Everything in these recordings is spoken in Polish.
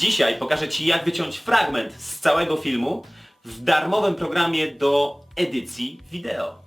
Dzisiaj pokażę Ci jak wyciąć fragment z całego filmu w darmowym programie do edycji wideo.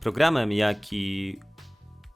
Programem, jaki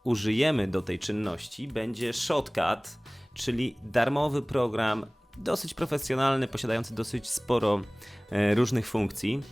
użyjemy do tej czynności będzie Shotcut, czyli darmowy program, dosyć profesjonalny, posiadający dosyć sporo e, różnych funkcji.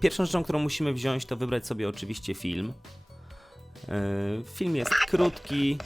Pierwszą rzeczą, którą musimy wziąć, to wybrać sobie oczywiście film. E, film jest krótki.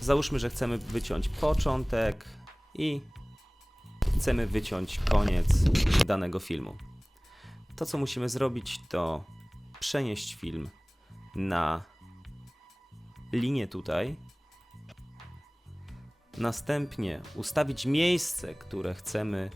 Załóżmy, że chcemy wyciąć początek i chcemy wyciąć koniec danego filmu. To, co musimy zrobić, to przenieść film na linię tutaj. Następnie ustawić miejsce, które chcemy,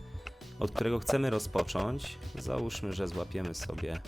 od którego chcemy rozpocząć. Załóżmy, że złapiemy sobie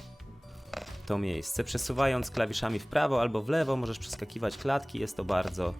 to miejsce. Przesuwając klawiszami w prawo albo w lewo, możesz przeskakiwać klatki. Jest to bardzo,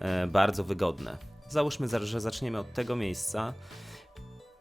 e, bardzo wygodne. Załóżmy, za- że zaczniemy od tego miejsca.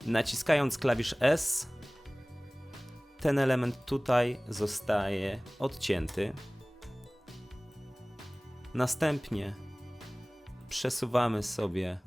Naciskając klawisz S, ten element tutaj zostaje odcięty. Następnie przesuwamy sobie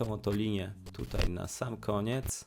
tą oto linię tutaj na sam koniec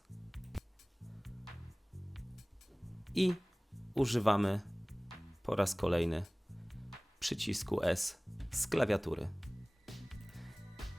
i używamy po raz kolejny przycisku S z klawiatury.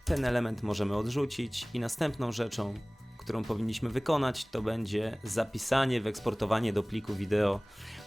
Ten element możemy odrzucić i następną rzeczą, którą powinniśmy wykonać, to będzie zapisanie, wyeksportowanie do pliku wideo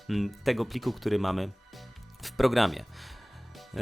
mm, tego pliku, który mamy w programie. Yy,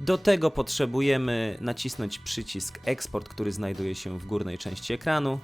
Do tego potrzebujemy nacisnąć przycisk eksport, który znajduje się w górnej części ekranu.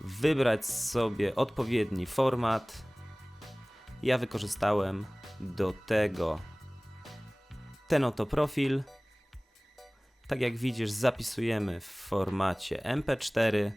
Wybrać sobie odpowiedni format. Ja wykorzystałem do tego ten oto profil. Tak jak widzisz, zapisujemy w formacie MP4.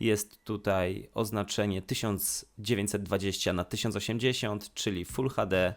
Jest tutaj oznaczenie 1920 na 1080, czyli Full HD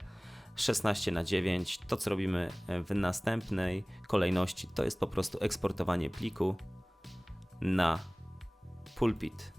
16 na 9. To, co robimy w następnej kolejności, to jest po prostu eksportowanie pliku na pulpit.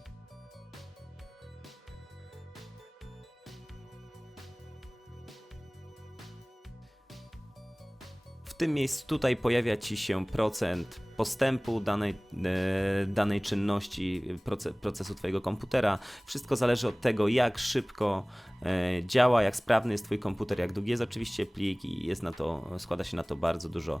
W tym miejscu tutaj pojawia Ci się procent postępu danej, e, danej czynności, proce, procesu Twojego komputera. Wszystko zależy od tego, jak szybko e, działa, jak sprawny jest Twój komputer, jak długi jest oczywiście plik i jest na to, składa się na to bardzo dużo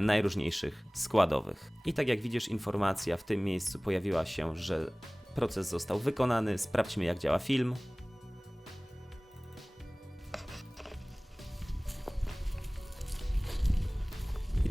najróżniejszych składowych. I tak jak widzisz, informacja w tym miejscu pojawiła się, że proces został wykonany. Sprawdźmy, jak działa film.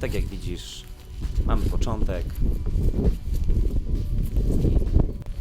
Tak jak widzisz, mamy początek.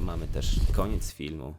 Mamy też koniec filmu.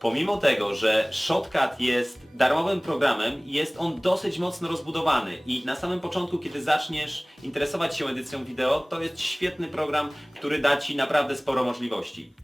Pomimo tego, że Shotcut jest darmowym programem, jest on dosyć mocno rozbudowany i na samym początku, kiedy zaczniesz interesować się edycją wideo, to jest świetny program, który da Ci naprawdę sporo możliwości.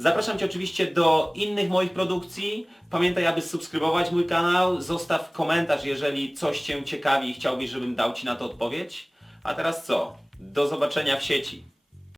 Zapraszam Cię oczywiście do innych moich produkcji. Pamiętaj, aby subskrybować mój kanał. Zostaw komentarz, jeżeli coś Cię ciekawi i chciałbyś, żebym dał Ci na to odpowiedź. A teraz co? Do zobaczenia w sieci.